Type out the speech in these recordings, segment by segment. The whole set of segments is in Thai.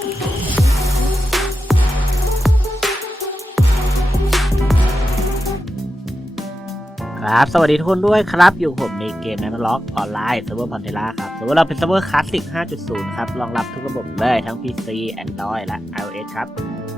ครับ สวัสดีทุกคนด้วยครับ อยู่ผมในเกมแมนล็อกออนไลน์เซิร์ฟเวอร์พันเทล่าครับเซิร์ฟเวอร์เราเป็นเซิร์ฟเวอร์คลาสสิก 5.0 ครับ รองรับทุกระบบเลย ทั้ง PC Android และ iOS ครับ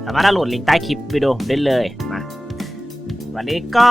สามารถดาวน์โหลดลิงก์ใต้คลิปวิดีโอได้เลย มา วันนี้ก็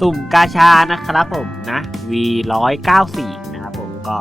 สุ่มกาชานะครับผมนะ V194 นะครับผมก็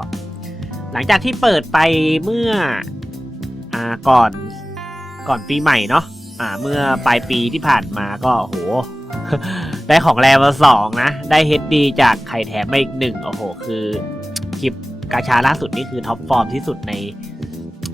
หลังจากที่เปิดไปเมื่อ อ่าก่อนก่อนปีใหม่เนาะอ่าเมื่อปลายปีที่ผ่านมาก็โห ได้ของแรมาสองนะ ได้ HD จากไข่แถมมาอีกหนึ่งโอ้โห คือคลิปกาชาล่าสุดนี่คือท็อปฟอร์มที่สุดใน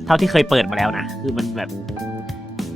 เท่าที่เคยเปิดมาแล้วนะ คือมันแบบ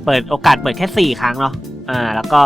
เปิดโอกาสเปิดแค่สี่ครั้งเนาะอ่า แล้วก็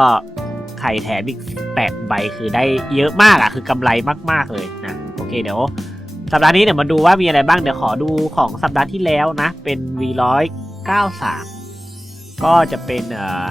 ไข่แถมอีกแปดใบคือได้เยอะมากอะ่ะ คือกำไรมาก ๆ เลยนะ โอเคเดี๋ยว สัปดาห์นี้เดี๋ยวมาดูว่ามีอะไรบ้างเดี๋ยวขอดูของสัปดาห์ที่แล้วนะ เป็น V193 ก็จะเป็นเอ่อ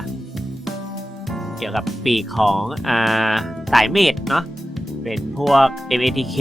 เกี่ยวกับปีกของอ่าสายเมดเนาะเป็นพวก MATK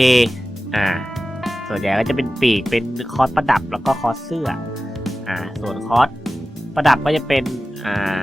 อ่าส่วนใหญ่ก็จะเป็นปีกเป็นคอสประดับแล้วก็คอสเสื้ออ่าส่วนคอสประดับก็จะเป็นอ่า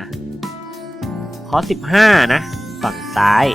คอร์ส15นะ ฝั่งซ้าย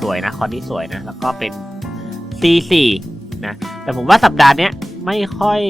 สวยนะคอสนี้สวยนะ แล้วก็เป็น C4 นะแต่ผมว่าสัปดาห์เนี้ยไม่ค่อย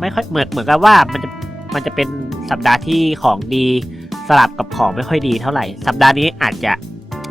ไม่ค่อยเหมือนเหมือนกับว่ามันจะมันจะเป็นสัปดาห์ที่ของดีสลับกับของไม่ค่อยดีเท่าไหร่ สัปดาห์นี้อาจจะ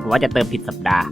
ผมว่าจะเติมผิดสัปดาห์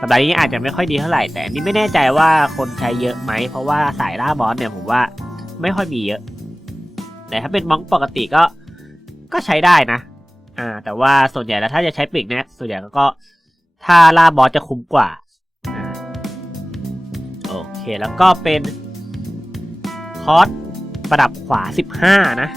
สัปดาห์นี้อาจจะไม่ค่อยดีเท่าไหร่ แต่นนี้ไม่แน่ใจว่าคนใช้เยอะไหม เพราะว่าสายล่าบอสเนี่ยผมว่าไม่ค่อยมีเยอะ แต่ถ้าเป็นมองปกติก็ก็ใช้ได้นะ อ่า แต่ว่าส่วนใหญ่แล้วถ้าจะใช้ปีกเนี่ยส่วนใหญ่ก็ถ้าล่าบอสจะคุ้มกว่า โอเค แล้วก็เป็นคอร์สประดับขวา 15 นะ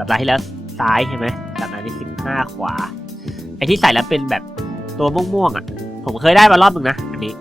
สัปดาห์ที่แล้วซ้ายใช่ไหมสัปดาห์นี้15 ขวา ไอที่ใส่แล้วเป็นแบบตัวม่วงๆอะ ผมเคยได้มารอบหนึ่งนะ อันนี้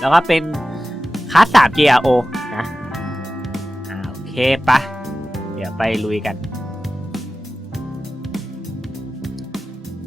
แล้วก็เป็นคาส3 GRO นะอ่าโอเคปะเดี๋ยวไปลุยกัน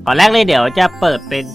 ก่อนแรกเลยเดี๋ยวจะเปิดเป็น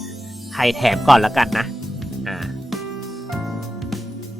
ไข่แถมก่อนแล้วกันนะ อ่า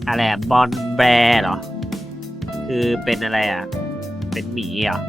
อะไรบอลแบร์เหรอ คือเป็นอะไรอะ เป็นหมีเหรอ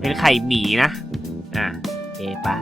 เป็นไข่หมีนะ อะโอเคปะ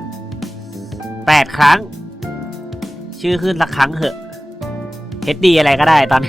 แปดครั้ง ชื่อขึ้นสักครั้งเหอะเฮดดีอะไรก็ได้ตอน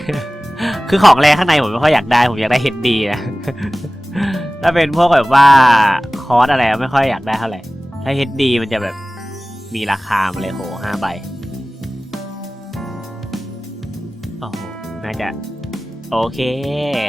คือของแรงข้างในผมไม่ค่อยอยากได้ ผมอยากได้เฮดดีนะถ้าเป็นพวกแบบว่าคอร์สอะไรไม่ค่อยอยากได้เท่าไหร่ ถ้าเฮดดีมันจะแบบมีราคามาเลยโหห้าใบ น่าจะ โอเค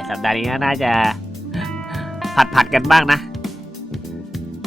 สัปดาห์นี้น่าจะ ผัดผัดๆกันบ้างนะ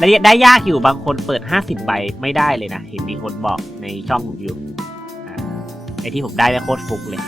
ละได้ยากอยู่บางคนเปิด 50 ใบไม่ได้เลยนะ เห็นมีคนบอกในช่องอยู่ไอที่ผมได้ได้โคตรฟุกเลย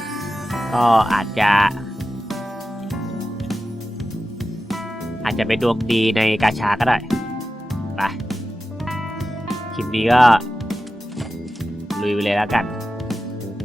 ก็อาจจะ อาจจะไปดวงดีในกาชาก็ได้ไปคลิปนี้ก็ ลุยไปเลยแล้วกัน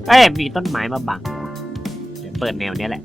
เอ้ย มีต้นไม้มาบัง เปิดแนวเนี้ยแหละ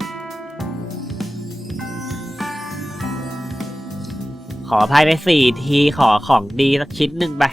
ขอภายในสี่ทีขอของดีสักชิ้นหนึ่งไป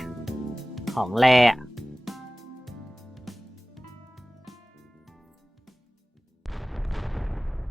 ของแรอะ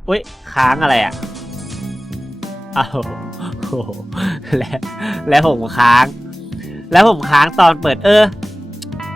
อุ้ยค้างอะไรอะอ้าโอ้โหแล้วแล้วผมค้าง แล้วผมค้างตอนเปิดเออ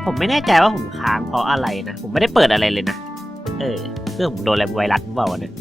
ผมไม่แน่ใจว่าผมค้างเพราะอะไรนะ ผมไม่ได้เปิดอะไรเลยนะ เออ เครื่องผมโดนอะไรไวรัสหรือเปล่าวะเนี่ย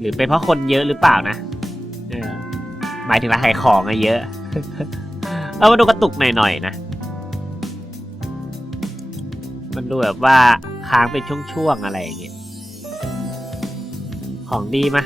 หรือเป็นเพราะคนเยอะหรือเปล่านะเออหมายถึงร้านขายของอะเยอะ เอามาดูกระตุกหน่อยๆนะ มันดูแบบว่าค้างเป็นช่วงๆอะไรอย่างเงี้ย ของดีมะ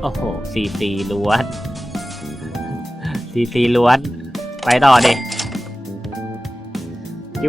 โอ้โหซีซีล้วนซีซีล้วน ไปต่อดิคลิป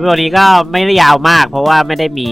วิดีโอนี้ก็ไม่ได้ยาวมาก เพราะว่าไม่ได้มี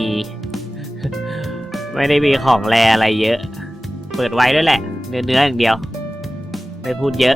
ไม่ได้มีของแรอะไรเยอะ เปิดไว้ด้วยแหละ เนื้อเนื้ออย่างเดียว ไม่พูดเยอะ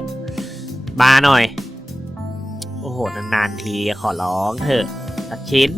มาหน่อย โอ้โห นานๆทีขอร้องเถอะสักชิ้น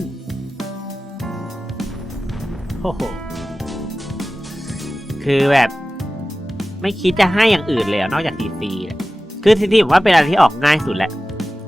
โอ้โหคือแบบ ไม่คิดจะให้อย่างอื่นเลยนอกจากซีซีเนี่ยคือซีซีผมว่าเป็นอะไรที่ออกง่ายสุดแหละ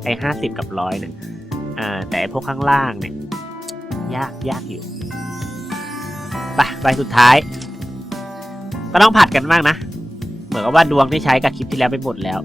ไอ้ห้าสิบกับร้อยเนี่ย อ่าแต่พวกข้างล่างเนี่ยยากยากอยู่ไปใบสุดท้าย ก็ต้องผัดกันบ้างนะ เหมือนกับว่าดวงที่ใช้กับคลิปที่แล้วไปหมดแล้ว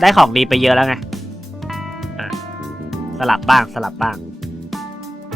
ได้ของดีไปเยอะแล้วไงสลับบ้างสลับบ้าง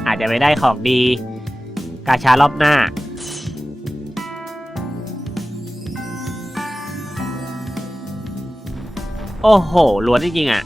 อาจจะไม่ได้ของดี กาชารอบหน้าโอ้โหล้วนจริงๆอะ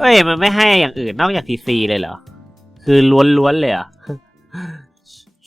เอ้ย มันไม่ให้อย่างอื่นนอกจากทีซีเลยเหรอ คือล้วนๆเลยเหรอ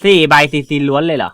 สี่ใบซีซีล้วนเลยเหรอ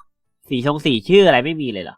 สี่ชงสี่ชื่ออะไรไม่มีเลยเหรอ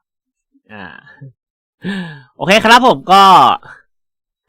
อ่า โอเคครับผมก็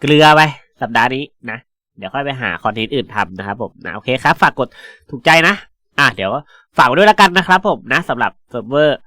เกลือไปสัปดาห์นี้นะ เดี๋ยวค่อยไปหาคอนเทนต์อื่นทำนะครับผมนะโอเคครับ ฝากกดถูกใจนะ อะเดี๋ยวฝากด้วยแล้วกันนะครับผมนะสำหรับเซิร์ฟเวอร์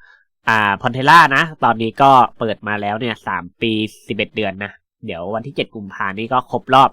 อ่าพอนเทล่านะ ตอนนี้ก็เปิดมาแล้วเนี่ยสามปีสิบเอ็ดเดือนนะ เดี๋ยววันที่เจ็ดกุมภานี้ก็ครบรอบ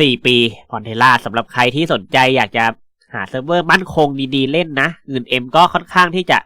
สี่ปีพอนเทล่าสำหรับใครที่สนใจอยากจะหาเซิร์ฟเวอร์มั่นคงดีๆเล่นนะเงินเอ็มก็ค่อนข้างที่จะ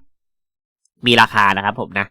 มีราคานะครับผมนะ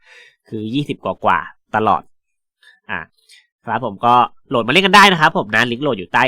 คือยี่สิบกว่ากว่าตลอด อ่าครับผมก็โหลดมาเล่นกันได้นะครับผมนะลิงก์โหลดอยู่ใต้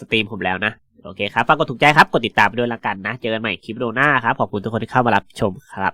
สตรีมผมแล้วนะโอเคครับฝากกดถูกใจครับ กดติดตามไปด้วยละกันนะ เจอกันใหม่คลิปวิดีโอหน้าครับ ขอบคุณทุกคนที่เข้ามารับชมครับ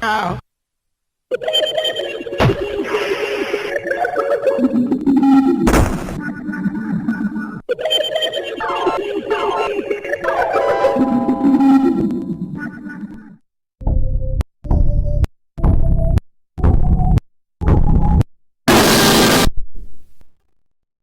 Ow.